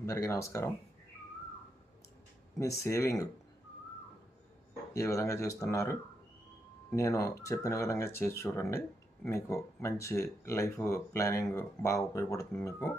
అందరికీ నమస్కారం. మీ సేవింగ్ ఏ విధంగా చేస్తున్నారు? నేను చెప్పిన విధంగా చేసి చూడండి. మీకు మంచి లైఫ్ ప్లానింగ్ బాగా ఉపయోగపడుతుంది మీకు.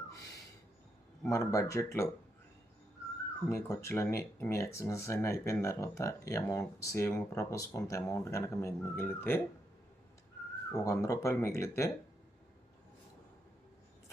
మన బడ్జెట్లో మీ ఖర్చులన్నీ మీ ఎక్స్పెన్సెస్ అన్నీ అయిపోయిన తర్వాత ఈ అమౌంట్ సేవింగ్ పర్పస్ కొంత అమౌంట్ కనుక మీకు మిగిలితే ఒక వంద రూపాయలు మిగిలితే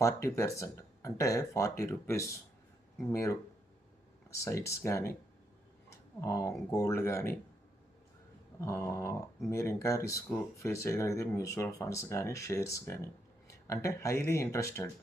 ఫార్టీ పర్సెంట్ అంటే ఫార్టీ రూపీస్ మీరు సైట్స్ కానీ గోల్డ్ కానీ మీరు ఇంకా రిస్క్ ఫేస్ చేయగలిగితే మ్యూచువల్ ఫండ్స్ కానీ షేర్స్ కానీ అంటే హైలీ ఇంట్రెస్టెడ్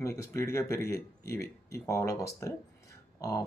మీకు స్పీడ్గా పెరిగే ఇవి ఈ కోవలోకి వస్తే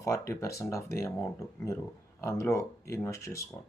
forty percent of the amount మీరు అందులో ఇన్వెస్ట్ చేసుకోండి.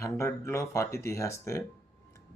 హండ్రెడ్లో ఫార్టీ తీసేస్తే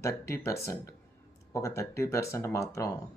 థర్టీ పర్సెంట్ ఒక థర్టీ పర్సెంట్ మాత్రం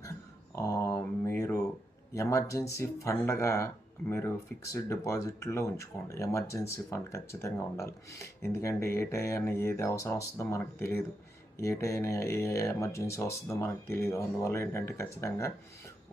మీరు ఎమర్జెన్సీ ఫండ్గా మీరు ఫిక్స్డ్ డిపాజిట్లో ఉంచుకోండి. ఎమర్జెన్సీ ఫండ్ ఖచ్చితంగా ఉండాలి. ఎందుకంటే ఏ టైం ఏది అవసరం వస్తుందో మనకు తెలియదు. ఏ టైం ఏ ఎమర్జెన్సీ వస్తుందో మనకు తెలియదు. అందువల్ల ఏంటంటే ఖచ్చితంగా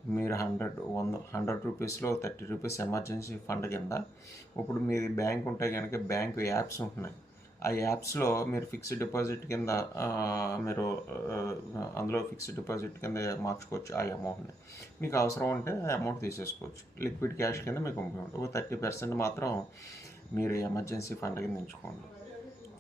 మీరు హండ్రెడ్ వంద హండ్రెడ్ రూపీస్లో థర్టీ రూపీస్ ఎమర్జెన్సీ ఫండ్ కింద ఇప్పుడు మీది బ్యాంక్ ఉంటే కనుక బ్యాంక్ యాప్స్ ఉంటున్నాయి. ఆ యాప్స్లో మీరు ఫిక్స్డ్ డిపాజిట్ కింద మీరు అందులో ఫిక్స్డ్ డిపాజిట్ కింద మార్చుకోవచ్చు ఆ అమౌంట్ని. మీకు అవసరం ఉంటే ఆ అమౌంట్ తీసేసుకోవచ్చు. లిక్విడ్ క్యాష్ కింద మీకు ఉంటుంది. ఒక థర్టీ పర్సెంట్ మాత్రం మీరు ఎమర్జెన్సీ ఫండ్ కింద ఎంచుకోండి.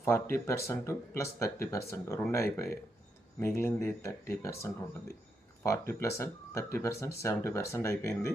Forty percent plus thirty percent రెండు అయిపోయాయి. మిగిలింది థర్టీ పర్సెంట్ ఉంటుంది. Forty plus thirty percent seventy percent అయిపోయింది.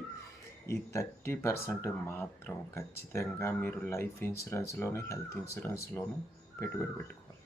ఈ థర్టీ పర్సెంట్ మాత్రం ఖచ్చితంగా మీరు లైఫ్ ఇన్సూరెన్స్లోను హెల్త్ ఇన్సూరెన్స్లోను పెట్టుబడి పెట్టుకోవాలి.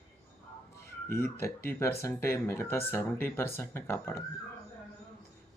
ఈ థర్టీ పర్సెంటే మిగతా సెవెంటీ పర్సెంట్ని కాపాడుద్ది.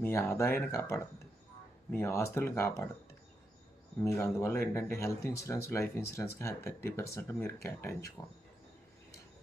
మీ ఆదాయాన్ని కాపాడుద్ది. మీ ఆస్తులను కాపాడుద్ది. మీకు అందువల్ల ఏంటంటే హెల్త్ ఇన్సూరెన్స్ లైఫ్ ఇన్సూరెన్స్కి థర్టీ పర్సెంట్ మీరు కేటాయించుకోండి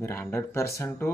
మీరు హండ్రెడ్ పర్సెంట్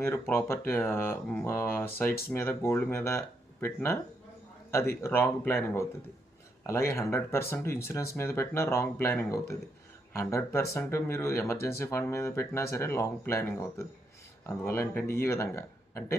మీరు ప్రాపర్టీ సైట్స్ మీద గోల్డ్ మీద పెట్టినా అది రాంగ్ ప్లానింగ్ అవుతుంది. అలాగే హండ్రెడ్ పర్సెంట్ ఇన్సూరెన్స్ మీద పెట్టినా రాంగ్ ప్లానింగ్ అవుతుంది. హండ్రెడ్ పర్సెంట్ మీరు ఎమర్జెన్సీ ఫండ్ మీద పెట్టినా సరే లాంగ్ ప్లానింగ్ అవుతుంది. అందువల్ల ఏంటంటే ఈ విధంగా అంటే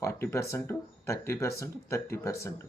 forty percent thirty percent thirty percent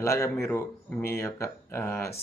ఇలాగ మీరు మీ యొక్క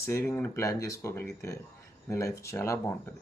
సేవింగ్ని ప్లాన్ చేసుకోగలిగితే మీ లైఫ్ చాలా బాగుంటుంది.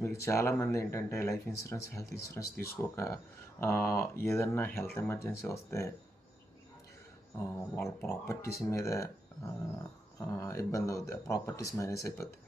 మీకు చాలామంది ఏంటంటే లైఫ్ ఇన్సూరెన్స్ హెల్త్ ఇన్సూరెన్స్ తీసుకోక ఏదన్నా హెల్త్ ఎమర్జెన్సీ వస్తే వాళ్ళ ప్రాపర్టీస్ మీద ఇబ్బంది అవుద్ది. ప్రాపర్టీస్ మైనస్ అయిపోద్ది.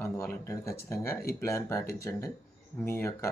అందువల్ల ఏంటంటే ఖచ్చితంగా ఈ ప్లాన్ పాటించండి. మీ యొక్క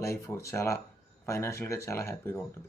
లైఫ్ చాలా ఫైనాన్షియల్గా చాలా హ్యాపీగా ఉంటుంది.